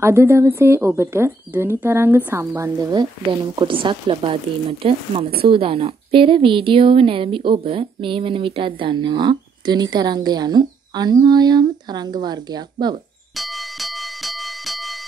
අද දවසේ ඔබට ධ්වනි තරංග සම්බන්ධව දැනුම් කොටසක් ලබා දීමට මම සූදානම්. පෙර වීඩියෝව නැරඹි ඔබ මේ වන විටත් දන්නවා ධ්වනි තරංග යනු අන්වායාම තරංග වර්ගයක් බව.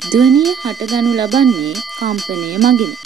ධ්වනිය හටගනු ලබන්නේ කම්පනය මගිනි.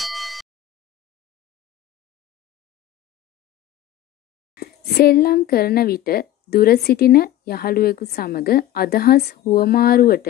සෙල්ලම් කරන විට දුර සිටින යහළුවෙකු සමග අදහස් හුවමාරුවට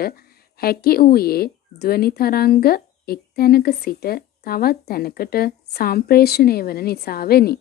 හැකි වූයේ ධ්වනි තරංග එක් තැනක සිට තවත් තැනකට සම්ප්‍රේෂණය වන නිසාවෙනි.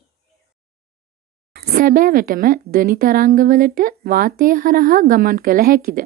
සැබෑවටම ධ්වනි තරංගවලට වාතය හරහා ගමන් කළ හැකිද?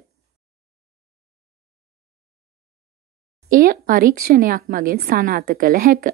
එය පරීක්ෂණයක් මගින් සනාථ කළ හැක.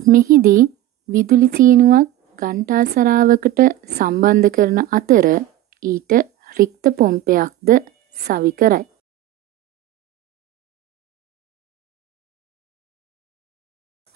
මෙහිදී විදුලි සීනුවක් ඝණ්ඨාසරාවකට සම්බන්ධ කරන අතර ඊට රික්ත පොම්පයක්ද සවි කරයි.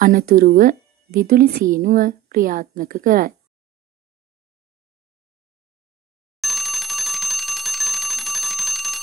අනතුරුව විදුලි සීනුව ක්‍රියාත්මක කරයි.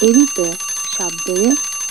එවිට ශබ්දය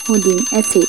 හොඳින් ඇසේ.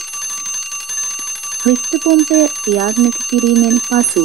රික්ත පොම්පය ක්‍රියාත්මක කිරීමෙන් පසු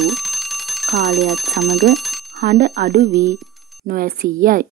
කාලයත් සමග හඬ අඩු වී නොඇසී යයි.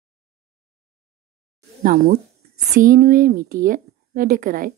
නමුත් සීනුවේ මිටිය වැඩ කරයි.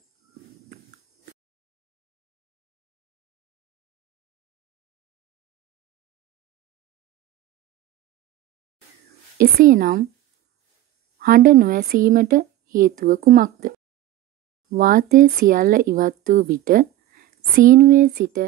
එසේනම් හඬ නොඇසීමට හේතුව කුමක්ද? වාතය සියල්ල ඉවත් වූ විට සීනුවේ සිට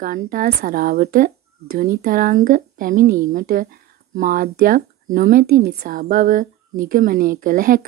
ඝණ්ඨා සරාවට ධ්වනි තරංග පැමිණීමට මාධ්‍යයක් නොමැති නිසා බව නිගමනය කළ හැක.